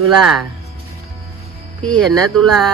ตุลา พี่เห็นนะ ตุลา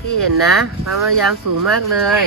พี่เห็นนะความพยายามสูงมากเลย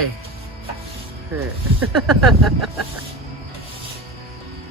เออ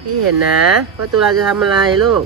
พี่เห็นนะว่าตุลาจะทำอะไรลูก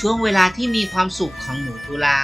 ช่วงเวลาที่มีความสุขของหนูตุลา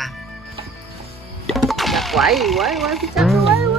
อยากไหวไหวไหวพี่จักไหวไหว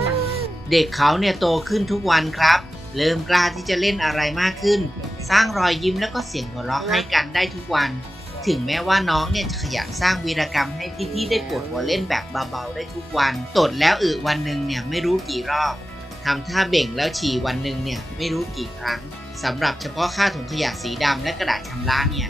เด็กเขาเนี่ยโตขึ้นทุกวันครับ เริ่มกล้าที่จะเล่นอะไรมากขึ้น สร้างรอยยิ้มแล้วก็เสียงหัวเราะให้กันได้ทุกวัน ถึงแม้ว่าน้องเนี่ยจะขยันสร้างวีรกรรมให้พี่ๆได้ปวดหัวเล่นแบบเบาๆได้ทุกวัน ตดแล้วอึวันหนึ่งเนี่ยไม่รู้กี่รอบทำท่าเบ่งแล้วฉี่วันหนึ่งเนี่ยไม่รู้กี่ครั้งสำหรับเฉพาะค่าถุงขยะสีดำและกระดาษชำระเนี่ย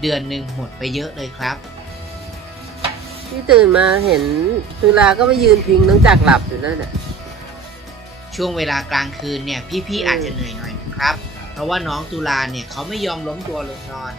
เดือนหนึ่งหมดไปเยอะเลยครับพี่ตื่นมาเห็นตุลาก็ไปยืนพิงน้องจักหลับอยู่นั่นน่ะ ช่วงเวลากลางคืนเนี่ยพี่ๆอาจจะเหนื่อยหน่อยนะครับ เพราะว่าน้องตุลาเนี่ยเขาไม่ยอมล้มตัวลงนอน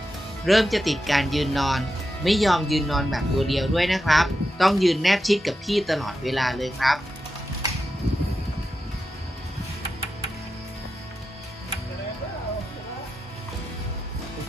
เริ่มจะติดการยืนนอน ไม่ยอมยืนนอนแบบตัวเดียวด้วยนะครับ ต้องยืนแนบชิดกับพี่ตลอดเวลาเลยครับ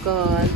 ก่อน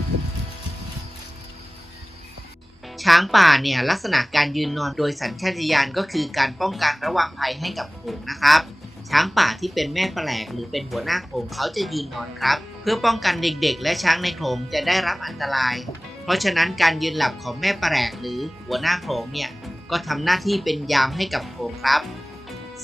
ช้างป่าเนี่ยลักษณะการยืนนอนโดยสัญชาตญาณก็คือการป้องกันระวังภัยให้กับโขลงนะครับ ช้างป่าที่เป็นแม่แปลกหรือเป็นหัวหน้าโขลงเขาจะยืนนอนครับ เพื่อป้องกันเด็กๆ และช้างในโขลงจะได้รับอันตราย เพราะฉะนั้นการยืนหลับของแม่แปลกหรือหัวหน้าโขลงเนี่ยก็ทำหน้าที่เป็นยามให้กับโขลงครับ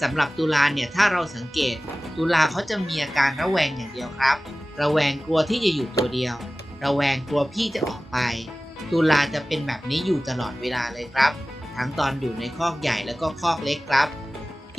สำหรับตุลาเนี่ยถ้าเราสังเกต ตุลาเขาจะมีอาการระแวงอย่างเดียวครับ ระแวงกลัวที่จะอยู่ตัวเดียว ระแวงกลัวพี่จะออกไป ตุลาจะเป็นแบบนี้อยู่ตลอดเวลาเลยครับ ทั้งตอนอยู่ในคอกใหญ่แล้วก็คอกเล็กครับ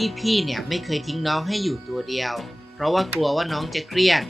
ที่พี่เนี่ยไม่เคยทิ้งน้องให้อยู่ตัวเดียว เพราะว่ากลัวว่าน้องจะเครียด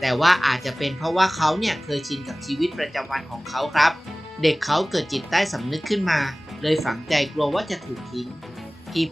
แต่ว่าอาจจะเป็นเพราะว่าเขาเนี่ยเคยชินกับชีวิตประจำวันของเขาครับ เด็กเขาเกิดจิตใต้สำนึกขึ้นมา เลยฝังใจกลัวว่าจะถูกทิ้ง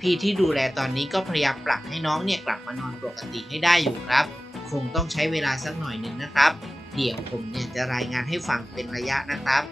พี่ๆที่ดูแลตอนนี้ก็พยายามปรับให้น้องเนี่ยกลับมานอนปกติให้ได้อยู่ครับ คงต้องใช้เวลาสักหน่อยหนึ่งนะครับ เดี๋ยวผมเนี่ยจะรายงานให้ฟังเป็นระยะนะครับ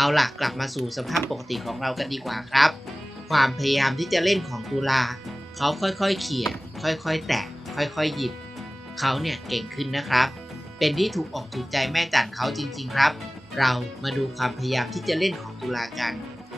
เอาล่ะกลับมาสู่สภาพปกติของเรากันดีกว่าครับ ความพยายามที่จะเล่นของตุลา เขาค่อยๆเขี่ยค่อยๆ แตะค่อยๆหยิบ เขาเนี่ยเก่งขึ้นนะครับ เป็นที่ถูกอกถูกใจแม่จันเขาจริง ๆ ครับ เรามาดูความพยายามที่จะเล่นของตุลากัน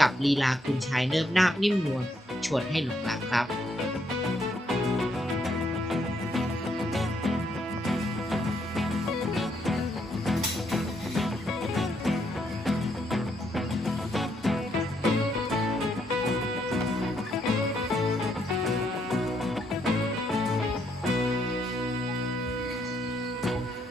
กับลีลาคุณชายเนิบนาบนิ่มนวลชวนให้หลงรักครับ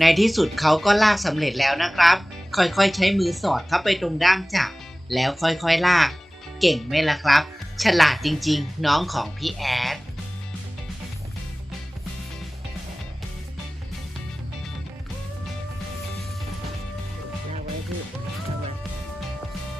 ในที่สุดเขาก็ลากสำเร็จแล้วนะครับ ค่อยๆ ใช้มือสอดเข้าไปตรงด้ามจับ แล้วค่อยๆลาก เก่งไหมล่ะครับ ฉลาดจริงๆ น้องของพี่แอด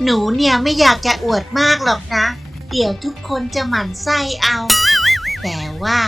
หนูเนี่ยไม่อยากจะอวดมากหรอกนะ เดี๋ยวทุกคนจะหมั่นไส้เอา แต่ว่า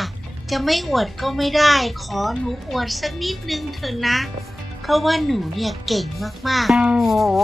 จะไม่อวดก็ไม่ได้ ขอหนูอวดสักนิดนึงเถอะนะ เพราะว่าหนูเนี่ยเก่งมาก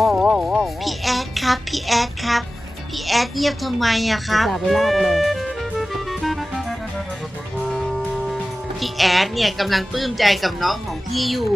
ๆ พี่แอดครับ พี่แอดครับ พี่แอดเงียบทำไมอะครับจับไปลากมาพี่แอดเนี่ยกำลังปลื้มใจกับน้องของพี่อยู่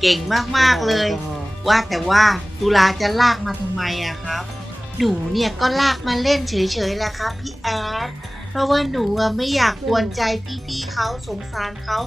เก่งมากๆเลย ว่าแต่ว่าตุลาจะลากมาทำไมอะครับ หนูเนี่ยก็ลากมาเล่นเฉยๆแหละครับ พี่แอดเพ ราะว่าหนูอะไม่อยากกวนใจพี่ๆเขาสงสารเขา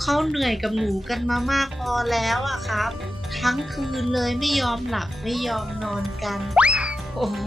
เขาเหนื่อยกับหนูกันมามากพอแล้วอะครับ ทั้งคืนเลยไม่ยอมหลับไม่ยอมนอนกัน โอ้โห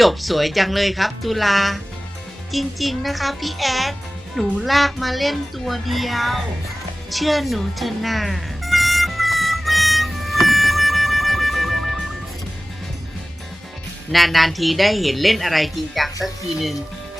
จบสวยจังเลยครับตุลา จริงๆนะคะพี่แอดหนูลากมาเล่นตัวเดียว เชื่อหนูเถอะนานานๆทีได้เห็นเล่นอะไรจริงจังสักทีหนึ่ง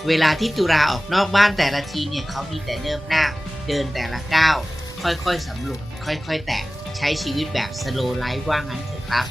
เวลาที่ตุลาออกนอกบ้านแต่ละทีเนี่ยเขามีแต่เนิ่มหน้า เดินแต่ละก้าว ค่อยๆสำรวจค่อยๆ แตะใช้ชีวิตแบบสโลไลฟ์ว่างั้นเถอะครับ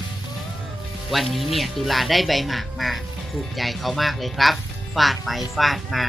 วันนี้เนี่ยตุลาได้ใบหมากมา ถูกใจเขามากเลยครับ ฟาดไปฟาดมา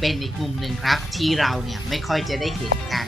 เป็นอีกมุมหนึ่งครับ ที่เราเนี่ยไม่ค่อยจะได้เห็นกัน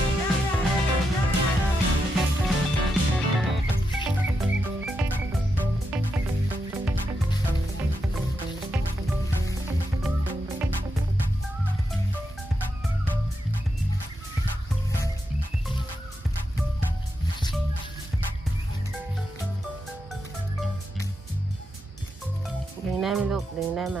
ได้ไหมลูกดึงได้ไหม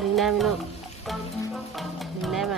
ดึงได้ไหมลูก ดึงได้ไหม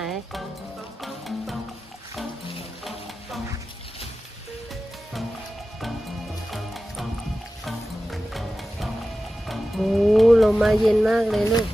โอ้ลมมาเย็นมากเลยลูก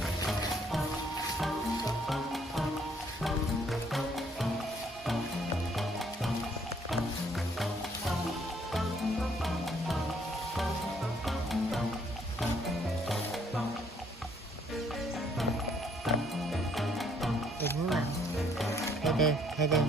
ใครเดิน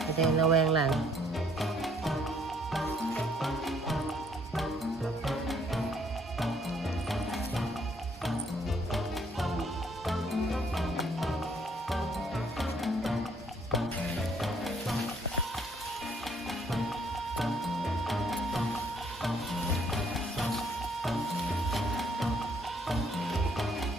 ใครเดินระแวงหลัง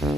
มั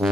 น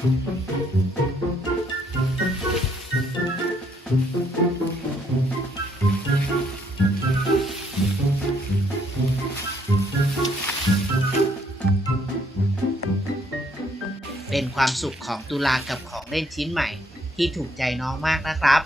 เป็นความสุขของตุลากับของเล่นชิ้นใหม่ ที่ถูกใจน้องมากนะครับ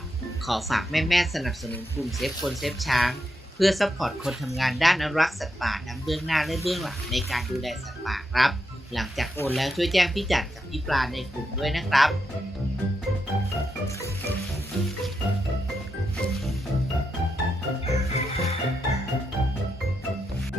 ขอฝากแม่ๆสนับสนุนกลุ่มเซฟคนเซฟช้าง เพื่อซัพพอร์ตคนทำงานด้านอนุรักษ์สัตว์ป่าทั้งเบื้องหน้าและเบื้องหลังในการดูแลสัตว์ป่าครับ หลังจากโอนแล้วช่วยแจ้งพี่จัดกับพี่ปลาในกลุ่มด้วยนะครับ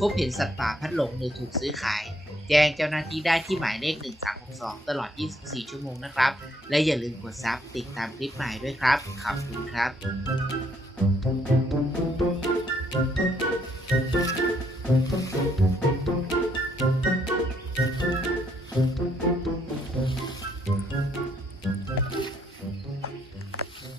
พบเห็นสัตว์ป่าพัดหลงหรือถูกซื้อขาย แจ้งเจ้าหน้าที่ได้ที่หมายเลข 1362 ตลอด 24 ชั่วโมงนะครับ และอย่าลืมกดซับติดตามคลิปใหม่ด้วยครับ ขอบคุณครับ